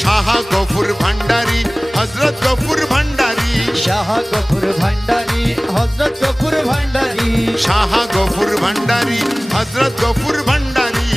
শাহ গফুর ভান্ডারি হজরত গফুর ভান্ডারি। শাহ গফুর ভান্ডারি হজরত গফুর ভান্ডারি। শাহ গফুর ভান্ডারি হজরত গফুর ভান্ডারি।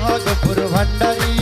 শাহ গফুর ভান্ডারি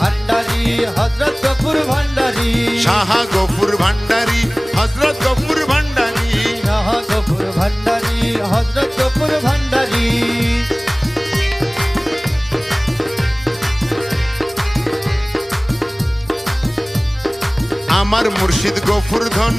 ভান্ডারি হজরত গফুর ভান্ডারি। শাহ গফুর ভান্ডারি হজরত গফুর ভান্ডারি। শাহ গফুর ভান্ডারি হজরত গফুর ভান্ডারি। আমার মুর্শিদ গফুর ধন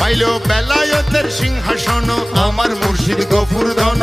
পাইল বেলায়তের সিংহাসন। আমার মুর্শিদ গফুর ধন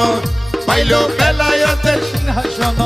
পাইল বেলায়তের সিংহাসন।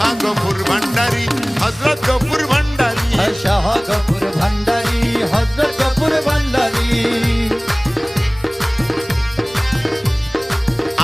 শাহ গফুর ভান্ডারি হজরত গফুর ভান্ডারি। শাহ গফুর ভান্ডারি হজরত গফুর ভান্ডারি।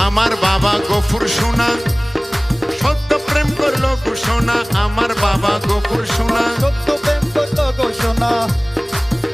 আমার বাবা গফুর সোনা সত্য প্রেম করল ঘোষণা। আমার বাবা গফুর সোনা সত্য প্রেম করল ঘোষণা।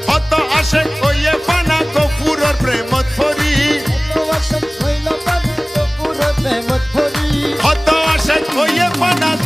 হত আসে কইয়ে পানা গফুরর প্রেমত ফরি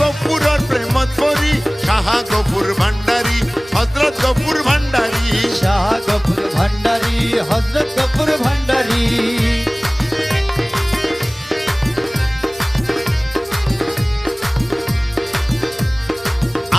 গফুরর প্রেমত ফরি শাহ গফুর ভান্ডারি হজরত গফুর ভান্ডারি শাহ গফুর ভান্ডারি হজরত গফুর ভান্ডারি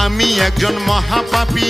আমি একজন মহাপাপী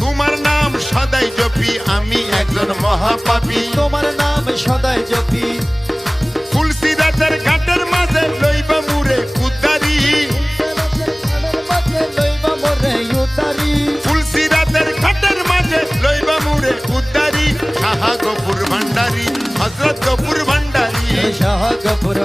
তোমার নাম সদাই জপি। আমি একজন মহাপাপী। তোমার নাম সদাই জপি।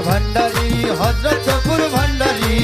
গফুর ভান্ডারি হজরত গফুর ভান্ডারি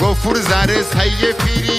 গফুর জারে সাইয়ে ফিরি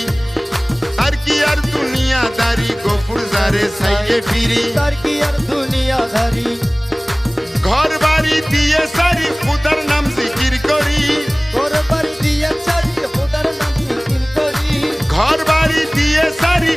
তার কি আর দুনিয়াদারি গফুর জারে সাইয়ে ফিরি তার কি আর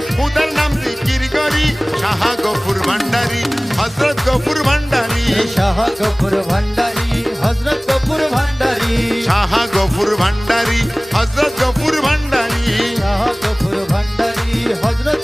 সারি খুদার নাম জিকির করি শাহ গফুর ভান্ডারি হজরত গফুর ভান্ডারি শাহ গফুর ভান্ডারি হজরত গফুর ভান্ডারি শাহ গফুর ভান্ডারি হজরত গফুর ভান্ডারি শাহ গফুর ভান্ডারি হজরত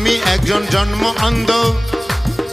আমি একজন জন্ম অন্ধ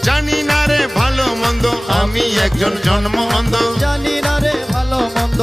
জানি না রে ভালো মন্দ আমি একজন জন্ম অন্ধ জানি না রে ভালো মন্দ।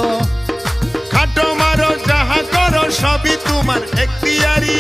খাটো মারো যাহা করো সবই তোমার এখতিয়ারি।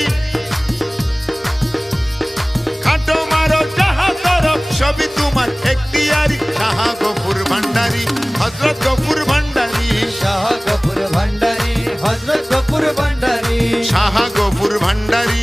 খাটো মারো যাহা করো সবই তোমার এখতিয়ারি। শাহ গফুর ভান্ডারি হজরত গফুর ভান্ডারি। শাহ গফুর ভান্ডারি হজরত গফুর ভান্ডারি। শাহ গফুর ভান্ডারি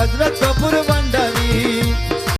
ভান্ডারি হজরত